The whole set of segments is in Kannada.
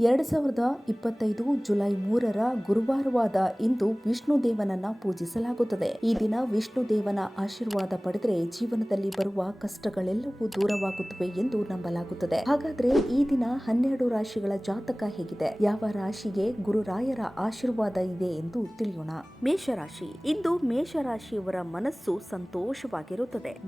ಎರಡು ಸಾವಿರದ ಇಪ್ಪತ್ತೈದು ಜುಲೈ ಮೂರರ ಗುರುವಾರವಾದ ಇಂದು ವಿಷ್ಣು ದೇವನನ್ನ ಪೂಜಿಸಲಾಗುತ್ತದೆ. ಈ ದಿನ ವಿಷ್ಣು ದೇವನ ಆಶೀರ್ವಾದ ಪಡೆದರೆ ಜೀವನದಲ್ಲಿ ಬರುವ ಕಷ್ಟಗಳೆಲ್ಲವೂ ದೂರವಾಗುತ್ತವೆ ಎಂದು ನಂಬಲಾಗುತ್ತದೆ. ಹಾಗಾದ್ರೆ ಈ ದಿನ ಹನ್ನೆರಡು ರಾಶಿಗಳ ಜಾತಕ ಹೇಗಿದೆ? ಯಾವ ರಾಶಿಗೆ ಗುರುರಾಯರ ಆಶೀರ್ವಾದ ಇದೆ ಎಂದು ತಿಳಿಯೋಣ. ಮೇಷರಾಶಿ. ಇಂದು ಮೇಷರಾಶಿಯವರ ಮನಸ್ಸು ಸಂತೋಷವಾಗಿರುತ್ತದೆ.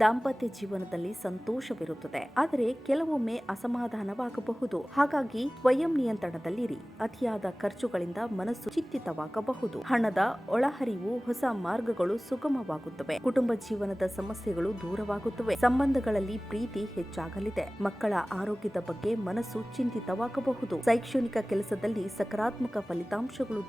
ದಾಂಪತ್ಯ ಜೀವನದಲ್ಲಿ ಸಂತೋಷವಿರುತ್ತದೆ. ಆದರೆ ಕೆಲವೊಮ್ಮೆ ಅಸಮಾಧಾನವಾಗಬಹುದು. ಹಾಗಾಗಿ ಸ್ವಯಂ ನಿಯಂತ್ರಣದಲ್ಲಿರಿ. ಅತಿಯಾದ ಖರ್ಚುಗಳಿಂದ ಮನಸ್ಸು ಚಿಂತಿತವಾಗಬಹುದು. ಹಣದ ಒಳಹರಿವು ಹೊಸ ಮಾರ್ಗಗಳು ಸುಗಮವಾಗುತ್ತವೆ. ಕುಟುಂಬ ಜೀವನದ ಸಮಸ್ಯೆಗಳು ದೂರವಾಗುತ್ತವೆ. ಸಂಬಂಧಗಳಲ್ಲಿ ಪ್ರೀತಿ ಹೆಚ್ಚಾಗಲಿದೆ. ಮಕ್ಕಳ ಆರೋಗ್ಯದ ಬಗ್ಗೆ ಮನಸ್ಸು ಚಿಂತಿತವಾಗಬಹುದು. ಶೈಕ್ಷಣಿಕ ಕೆಲಸದಲ್ಲಿ ಸಕಾರಾತ್ಮಕ ಫಲಿತಾಂಶಗಳು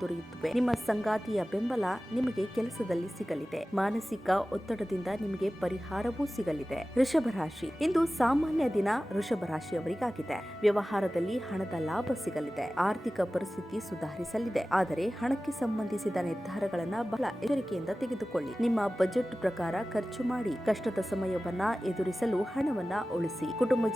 ದೊರೆಯುತ್ತವೆ. ನಿಮ್ಮ ಸಂಗಾತಿಯ ಬೆಂಬಲ ನಿಮಗೆ ಕೆಲಸದಲ್ಲಿ ಸಿಗಲಿದೆ. ಮಾನಸಿಕ ಒತ್ತಡದಿಂದ ನಿಮಗೆ ಪರಿಹಾರವೂ ಸಿಗಲಿದೆ. ಋಷಭ ರಾಶಿ ಇಂದು ಸಾಮಾನ್ಯ ದಿನ ಋಷಭ ರಾಶಿಯವರಿಗಾಗಿದೆ ವ್ಯವಹಾರದಲ್ಲಿ ಹಣದ ಲಾಭ ಸಿಗಲಿದೆ. ಆರ್ಥಿಕ ಪರಿಸ್ಥಿತಿ ಸುಧಾರಿಸಲಿದೆ. ಆದರೆ ಹಣಕ್ಕೆ ಸಂಬಂಧಿಸಿದ ನಿರ್ಧಾರಗಳನ್ನ ಬಹಳ ಎಚ್ಚರಿಕೆಯಿಂದ ತೆಗೆದುಕೊಳ್ಳಿ. ನಿಮ್ಮ ಬಜೆಟ್ ಪ್ರಕಾರ ಖರ್ಚು ಮಾಡಿ. ಕಷ್ಟದ ಸಮಯವನ್ನ ಎದುರಿಸಲು ಹಣವನ್ನ ಉಳಿಸಿ. ಕುಟುಂಬ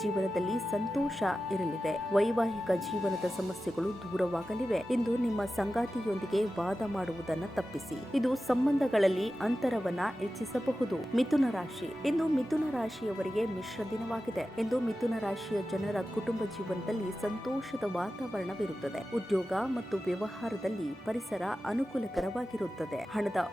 ಜೀವನದಲ್ಲಿ ಸಂತೋಷ ಇರಲಿದೆ. ವೈವಾಹಿಕ ಜೀವನದ ಸಮಸ್ಯೆಗಳು ದೂರವಾಗಲಿವೆ. ಇಂದು ನಿಮ್ಮ ಸಂಗಾತಿಯೊಂದಿಗೆ ವಾದ ಮಾಡುವುದನ್ನು ತಪ್ಪಿಸಿ. ಇದು ಸಂಬಂಧಗಳಲ್ಲಿ ಅಂತರವನ್ನ ಹೆಚ್ಚಿಸಬಹುದು. ಮಿಥುನ ರಾಶಿ. ಇಂದು ಮಿಥುನ ರಾಶಿಯವರಿಗೆ ಮಿಶ್ರ ದಿನವಾಗಿದೆ. ಇಂದು ಮಿಥುನ ರಾಶಿಯ ಜನರ ಕುಟುಂಬ ಜೀವನದಲ್ಲಿ ಸಂತೋಷದ ವಾತಾವರಣವಿರುತ್ತದೆ ಉದ್ಯೋಗ ಮತ್ತು ವ್ಯವಹಾರದಲ್ಲಿ ಪರಿಸರ ಅನುಕೂಲಕರವಾಗಿರುತ್ತದೆ. ಹಣದ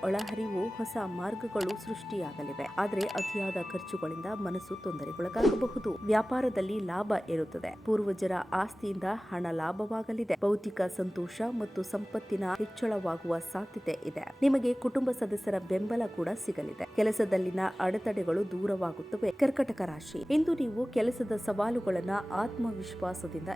ಒಳಹರಿವು ಹೊಸ ಮಾರ್ಗಗಳು ಸೃಷ್ಟಿಯಾಗಲಿವೆ. ಆದರೆ ಅತಿಯಾದ ಖರ್ಚುಗಳಿಂದ ಮನಸ್ಸು ತೊಂದರೆಗೊಳಗಾಗಬಹುದು. ವ್ಯಾಪಾರದಲ್ಲಿ ಲಾಭ ಇರುತ್ತದೆ ಪೂರ್ವಜರ ಆಸ್ತಿಯಿಂದ ಹಣ ಲಾಭವಾಗಲಿದೆ. ಭೌತಿಕ ಸಂತೋಷ ಮತ್ತು ಸಂಪತ್ತಿನ ಹೆಚ್ಚಳವಾಗುವ ಸಾಧ್ಯತೆ ಇದೆ. ನಿಮಗೆ ಕುಟುಂಬ ಸದಸ್ಯರ ಬೆಂಬಲ ಕೂಡ ಸಿಗಲಿದೆ. ಕೆಲಸದಲ್ಲಿನ ಅಡೆತಡೆಗಳು ದೂರವಾಗುತ್ತವೆ. ಕರ್ಕಟಕ ರಾಶಿ. ಇಂದು ನೀವು ಕೆಲಸದ ಸವಾಲುಗಳನ್ನ ಆತ್ಮವಿಶ್ವಾಸದಿಂದ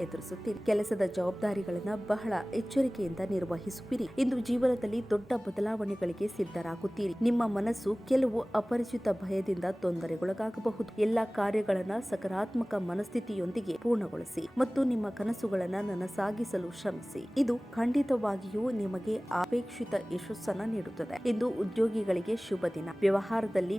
ಎದುರಿಸುತ್ತೀರಿ. ಕೆಲಸದ ಜವಾಬ್ದಾರಿಗಳನ್ನ ಬಹಳ ಎಚ್ಚರಿಕೆಯಿಂದ ನಿರ್ವಹಿಸುವಿರಿ. ಇಂದು ಜೀವನದಲ್ಲಿ ದೊಡ್ಡ ಬದಲಾವಣೆಗಳಿಗೆ ಸಿದ್ಧರಾಗುತ್ತೀರಿ. ನಿಮ್ಮ ಮನಸ್ಸು ಕೆಲವು ಅಪರಿಚಿತ ಭಯದಿಂದ ತೊಂದರೆಗೊಳಗಾಗಬಹುದು. ಎಲ್ಲಾ ಕಾರ್ಯಗಳನ್ನ ಸಕಾರಾತ್ಮಕ ಮನಸ್ಥಿತಿಯೊಂದಿಗೆ ಪೂರ್ಣಗೊಳಿಸಿ ಮತ್ತು ನಿಮ್ಮ ಕನಸುಗಳನ್ನ ನನಸಾಗಿಸಲು ಶ್ರಮಿಸಿ. ಇದು ಖಂಡಿತವಾಗಿಯೂ ನಿಮಗೆ ಅಪೇಕ್ಷಿತ ಯಶಸ್ಸನ್ನ ನೀಡುತ್ತದೆ. ಇಂದು ಉದ್ಯೋಗಿಗಳಿಗೆ ಶುಭ ದಿನ. ವ್ಯವಹಾರದಲ್ಲಿ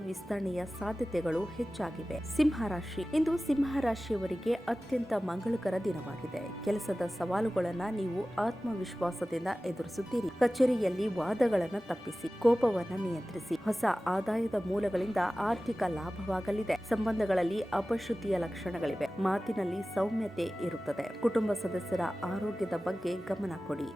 ವಿಸ್ತರಣೆಯ ಸಾಧ್ಯತೆಗಳು ಹೆಚ್ಚಾಗಿವೆ. ಸಿಂಹರಾಶಿ ಇಂದು ಸಿಂಹರಾಶಿಯವರಿಗೆ ಅತ್ಯಂತ ಮಂಗಳಕರ ದಿನವಾಗಿದೆ. ಕೆಲಸದ ಸವಾಲುಗಳನ್ನ ನೀವು ಆತ್ಮವಿಶ್ವಾಸದಿಂದ ಎದುರಿಸುತ್ತೀರಿ. ಕಚೇರಿಯಲ್ಲಿ ವಾದಗಳನ್ನು ತಪ್ಪಿಸಿ, ಕೋಪವನ್ನು ನಿಯಂತ್ರಿಸಿ. ಹೊಸ ಆದಾಯದ ಮೂಲಗಳಿಂದ ಆರ್ಥಿಕ ಲಾಭವಾಗಲಿದೆ. ಸಂಬಂಧಗಳಲ್ಲಿ ಅಪಶುದ್ಧಿಯ ಲಕ್ಷಣಗಳಿವೆ. ಮಾತಿನಲ್ಲಿ ಸೌಮ್ಯತೆ ಇರುತ್ತದೆ. ಕುಟುಂಬ ಸದಸ್ಯರ ಆರೋಗ್ಯದ ಬಗ್ಗೆ ಗಮನ ಕೊಡಿ.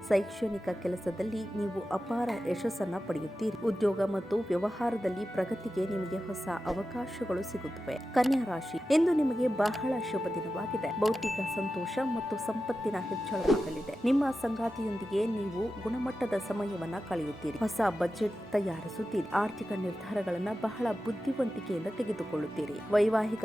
ಶೈಕ್ಷಣಿಕ ಕೆಲಸದಲ್ಲಿ ನೀವು ಅಪಾರ ಯಶಸ್ಸನ್ನ ಪಡೆಯುತ್ತೀರಿ. ಉದ್ಯೋಗ ಮತ್ತು ವ್ಯವಹಾರದಲ್ಲಿ ಪ್ರಗತಿಗೆ ನಿಮಗೆ ಹೊಸ ಅವಕಾಶಗಳು ಸಿಗುತ್ತವೆ. ಕನ್ಯಾ ರಾಶಿ, ಇಂದು ನಿಮಗೆ ಬಹಳ ಶುಭ ದಿನವಾಗಿದೆ. ಭೌತಿಕ ಸಂತೋಷ ಮತ್ತು ಸಂಪತ್ತಿನ ಹೆಚ್ಚಳವಾಗಲಿದೆ ನಿಮ್ಮ ಸಂಗಾತಿಯೊಂದಿಗೆ ನೀವು ಗುಣಮಟ್ಟದ ಸಮಯವನ್ನ ಕಳೆಯುತ್ತೀರಿ. ಹೊಸ ಬಜೆಟ್ ತಯಾರಿಸುತ್ತೀರಿ. ಆರ್ಥಿಕ ನಿರ್ಧಾರಗಳನ್ನ ಬಹಳ ಬುದ್ಧಿವಂತಿಕೆಯಿಂದ ತೆಗೆದುಕೊಳ್ಳುತ್ತೀರಿ. ವೈವಾಹಿಕ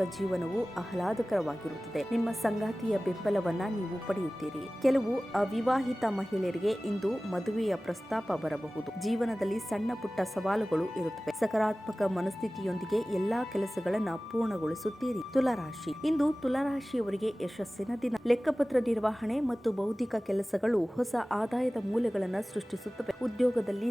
ಜೀವನವು ಆಹ್ಲಾದಕರವಾಗಿರುತ್ತದೆ. ನಿಮ್ಮ ಸಂಗಾತಿಯ ಬೆಂಬಲವನ್ನ ನೀವು ಪಡೆಯುತ್ತೀರಿ. ಕೆಲವು ಅವಿವಾಹಿತ ಮಹಿಳೆಯರಿಗೆ ಇಂದು ಮದುವೆಯ ಪ್ರಸ್ತಾಪ ಬರಬಹುದು. ಜೀವನದಲ್ಲಿ ಸಣ್ಣ ಪುಟ್ಟ ಸವಾಲುಗಳು ಇರುತ್ತವೆ. ಸಕಾರಾತ್ಮಕ ಮನಸ್ಥಿತಿಯೊಂದಿಗೆ ಎಲ್ಲಾ ಕೆಲಸಗಳನ್ನ ಪೂರ್ಣಗೊಳಿಸುತ್ತೀರಿ. ತುಲಾರಾಶಿ. ಇಂದು ತುಲಾರಾಶಿಯವರಿಗೆ ಯಶಸ್ಸಿನ ದಿನ. ಲೆಕ್ಕಪತ್ರ ನಿರ್ವಹಣೆ ಮತ್ತು ಬೌದ್ಧಿಕ ಕೆಲಸಗಳು ಹೊಸ ಆದಾಯದ ಮೂಲಗಳನ್ನು ಸೃಷ್ಟಿಸುತ್ತವೆ. ಉದ್ಯೋಗದಲ್ಲಿ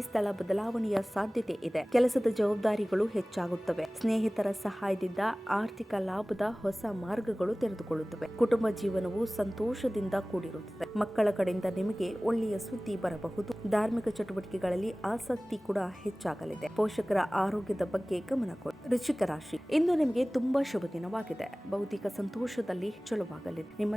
ಸ್ಥಳ ಬದಲಾವಣೆಯ ಸಾಧ್ಯತೆ ಇದೆ. ಕೆಲಸದ ಜವಾಬ್ದಾರಿಗಳು ಹೆಚ್ಚಾಗುತ್ತವೆ. ಸ್ನೇಹಿತರ ಸಹಾಯದಿಂದ ಆರ್ಥಿಕ ಲಾಭದ ಹೊಸ ಮಾರ್ಗಗಳು ತೆರೆದುಕೊಳ್ಳುತ್ತವೆ. ಕುಟುಂಬ ಜೀವನವು ಸಂತೋಷದಿಂದ ಕೂಡಿರುತ್ತದೆ. ಮಕ್ಕಳ ಕಡೆಯಿಂದ ನಿಮಗೆ ಒಳ್ಳೆಯ ಸುದ್ದಿ ಬರಬಹುದು. ಧಾರ್ಮಿಕ ಚಟುವಟಿಕೆಗಳಲ್ಲಿ ಆಸಕ್ತಿ ಕೂಡ ಹೆಚ್ಚಾಗಲಿದೆ. ಪೋಷಕರ ಆರೋಗ್ಯದ ಬಗ್ಗೆ ಗಮನ ಕೊಡಿ. ರುಚಿಕ ರಾಶಿ. ಇಂದು ನಿಮಗೆ ತುಂಬಾ ಶುಭ ದಿನವಾಗಿದೆ. ಭೌತಿಕ ಸಂತೋಷದಲ್ಲಿ ಹೆಚ್ಚಳವಾಗಲಿದೆ ನಿಮ್ಮ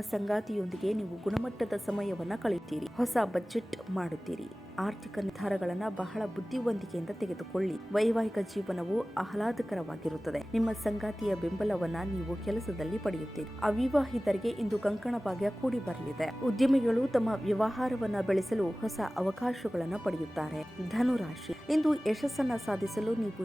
ಸಂಗಾತಿಯೊಂದಿಗೆ ನೀವು ಗುಣಮಟ್ಟದ ಸಮಯವನ್ನ ಕಳೆಯುತ್ತೀರಿ. ಹೊಸ ಬಜೆಟ್ ಮಾಡುತ್ತೀರಿ. ಆರ್ಥಿಕ ನಿರ್ಧಾರಗಳನ್ನ ಬಹಳ ಬುದ್ಧಿವಂತಿಕೆಯಿಂದ ತೆಗೆದುಕೊಳ್ಳಿ. ವೈವಾಹಿಕ ಜೀವನವು ಆಹ್ಲಾದಕರವಾಗಿರುತ್ತದೆ. ನಿಮ್ಮ ಸಂಗಾತಿಯ ಬೆಂಬಲವನ್ನ ನೀವು ಕೆಲಸದಲ್ಲಿ ಪಡೆಯುತ್ತೀರಿ. ಅವಿವಾಹಿತರಿಗೆ ಇಂದು ಕಂಕಣ ಭಾಗ್ಯ ಕೂಡಿ ಬರಲಿದೆ. ಉದ್ಯಮಿಗಳು ತಮ್ಮ ವ್ಯವಹಾರವನ್ನ ಬೆಳೆಸಲು ಹೊಸ ಅವಕಾಶಗಳನ್ನ ಪಡೆಯುತ್ತಾರೆ. ಧನುರಾಶಿ. ಇಂದು ಯಶಸ್ಸನ್ನು ಸಾಧಿಸಲು ನೀವು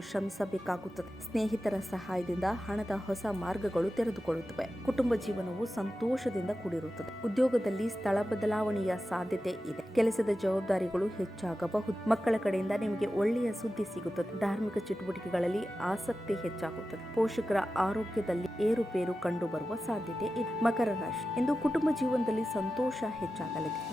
ಶ್ರಮಿಸಬೇಕಾಗುತ್ತದೆ. ಸ್ನೇಹಿತರ ಸಹಾಯದಿಂದ ಹಣದ ಹೊಸ ಮಾರ್ಗಗಳು ತೆರೆದುಕೊಳ್ಳುತ್ತವೆ. ಕುಟುಂಬ ಜೀವನವು ಸಂತೋಷದಿಂದ ಕೂಡಿರುತ್ತದೆ. ಉದ್ಯೋಗದಲ್ಲಿ ಸ್ಥಳ ಬದಲಾವಣೆಯ ಸಾಧ್ಯತೆ ಇದೆ. ಕೆಲಸದ ಜವಾಬ್ದಾರಿಗಳು ಹೆಚ್ಚಾಗಬಹುದು. ಮಕ್ಕಳ ಕಡೆಯಿಂದ ನಿಮಗೆ ಒಳ್ಳೆಯ ಸುದ್ದಿ ಸಿಗುತ್ತದೆ. ಧಾರ್ಮಿಕ ಚಟುವಟಿಕೆಗಳಲ್ಲಿ ಆಸಕ್ತಿ ಹೆಚ್ಚಾಗುತ್ತದೆ. ಪೋಷಕರ ಆರೋಗ್ಯದಲ್ಲಿ ಏರುಪೇರು ಕಂಡುಬರುವ ಸಾಧ್ಯತೆ ಇದೆ. ಮಕರ ರಾಶಿ. ಇಂದು ಕುಟುಂಬ ಜೀವನದಲ್ಲಿ ಸಂತೋಷ ಹೆಚ್ಚಾಗಲಿದೆ.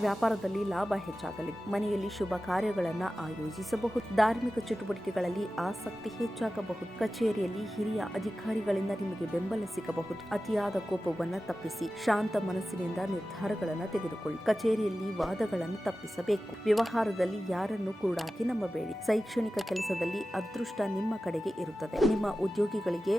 ವ್ಯಾಪಾರದಲ್ಲಿ ಲಾಭ ಹೆಚ್ಚಾಗಲಿದೆ. ಮನೆಯಲ್ಲಿ ಶುಭ ಕಾರ್ಯಗಳನ್ನ ಆಯೋಜಿಸಬಹುದು. ಧಾರ್ಮಿಕ ಚಟುವಟಿಕೆಗಳಲ್ಲಿ ಆಸಕ್ತಿ ಹೆಚ್ಚಾಗಬಹುದು. ಕಚೇರಿಯಲ್ಲಿ ಹಿರಿಯ ಅಧಿಕಾರಿಗಳಿಂದ ನಿಮಗೆ ಬೆಂಬಲ ಸಿಗಬಹುದು. ಅತಿಯಾದ ಕೋಪವನ್ನು ತಪ್ಪಿಸಿ, ಶಾಂತ ಮನಸ್ಸಿನಿಂದ ನಿರ್ಧಾರಗಳನ್ನು ತೆಗೆದುಕೊಳ್ಳಿ. ಕಚೇರಿಯಲ್ಲಿ ವಾದಗಳನ್ನು ತಪ್ಪಿಸಬೇಕು. ವ್ಯವಹಾರದಲ್ಲಿ ಯಾರನ್ನು ಕೂಡಾಗಿ ನಂಬಬೇಡಿ. ಶೈಕ್ಷಣಿಕ ಕೆಲಸದಲ್ಲಿ ಅದೃಷ್ಟ ನಿಮ್ಮ ಕಡೆಗೆ ಇರುತ್ತದೆ. ನಿಮ್ಮ ಉದ್ಯೋಗಿಗಳಿಗೆ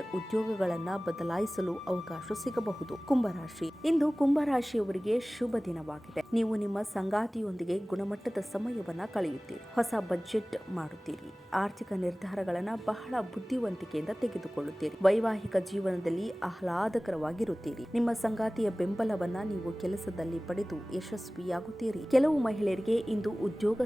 ಉದ್ಯೋಗಗಳನ್ನ ಬದಲಾಯಿಸಲು ಅವಕಾಶ ಸಿಗಬಹುದು. ಕುಂಭರಾಶಿ. ಇಂದು ಕುಂಭರಾಶಿಯವರಿಗೆ ಶುಭ ದಿನವಾಗಿದೆ. ನೀವು ನಿಮ್ಮ ಸಂಗಾತಿಯೊಂದಿಗೆ ಗುಣಮಟ್ಟದ ಸಮಯವನ್ನ ಕಳೆಯುತ್ತೀರಿ. ಹೊಸ ಬಜೆಟ್ ಮಾಡುತ್ತೀರಿ ಆರ್ಥಿಕ ನಿರ್ಧಾರಗಳನ್ನ ಬಹಳ ಬುದ್ಧಿವಂತಿಕೆಯಿಂದ ತೆಗೆದುಕೊಳ್ಳುತ್ತೀರಿ. ವೈವಾಹಿಕ ಜೀವನದಲ್ಲಿ ಆಹ್ಲಾದಕರವಾಗಿರುತ್ತೀರಿ. ನಿಮ್ಮ ಸಂಗಾತಿಯ ಬೆಂಬಲವನ್ನ ನೀವು ಕೆಲಸದಲ್ಲಿ ಪಡೆದು ಯಶಸ್ವಿಯಾಗುತ್ತೀರಿ. ಕೆಲವು ಮಹಿಳೆಯರಿಗೆ ಇಂದು ಉದ್ಯೋಗ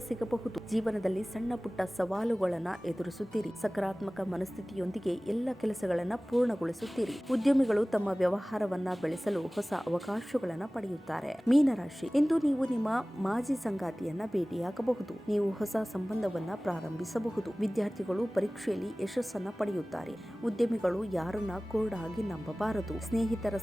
ಸಿಗಬಹುದು. ಜೀವನದಲ್ಲಿ ಸಣ್ಣ ಪುಟ್ಟ ಸವಾಲುಗಳನ್ನ ಎದುರಿಸುತ್ತೀರಿ. ಸಕಾರಾತ್ಮಕ ಮನಸ್ಥಿತಿಯೊಂದಿಗೆ ಎಲ್ಲ ಕೆಲಸಗಳನ್ನ ಪೂರ್ಣಗೊಳಿಸುತ್ತೀರಿ. ಉದ್ಯಮಿಗಳು ತಮ್ಮ ವ್ಯವಹಾರವನ್ನ ಬೆಳೆಸಲು ಹೊಸ ಅವಕಾಶಗಳನ್ನ ಪಡೆಯುತ್ತಾರೆ. ಮೀನರಾಶಿ. ಇಂದು ನೀವು ನಿಮ್ಮ ಮಾಜಿ ಸಂಗಾತಿಯನ್ನ ಭೇಟಿಯಾಗಬಹುದು. ನೀವು ಹೊಸ ಸಂಬಂಧವನ್ನ ಪ್ರಾರಂಭಿಸಬಹುದು. ವಿದ್ಯಾರ್ಥಿಗಳು ಪರೀಕ್ಷೆಯಲ್ಲಿ ಯಶಸ್ಸನ್ನ ಪಡೆಯುತ್ತಾರೆ. ಉದ್ಯಮಿಗಳು ಯಾರನ್ನ ಕುರುಡಾಗಿ ನಂಬಬಾರದು. ಸ್ನೇಹಿತರ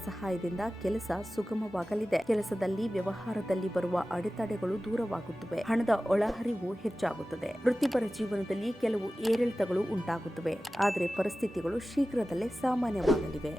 ಸಹಾಯದಿಂದ ಕೆಲಸ ಸುಗಮವಾಗಲಿದೆ. ಕೆಲಸದಲ್ಲಿ ವ್ಯವಹಾರದಲ್ಲಿ ಬರುವ ಅಡೆತಡೆಗಳು ದೂರವಾಗುತ್ತವೆ. ಹಣದ ಒಳಹರಿವು ಹೆಚ್ಚಾಗುತ್ತದೆ. ವೃತ್ತಿಪರ ಜೀವನದಲ್ಲಿ ಕೆಲವು ಏರಿಳಿತಗಳು ಉಂಟಾಗುತ್ತವೆ. ಆದರೆ ಪರಿಸ್ಥಿತಿಗಳು ಶೀಘ್ರದಲ್ಲೇ ಸಾಮಾನ್ಯವಾಗಲಿವೆ.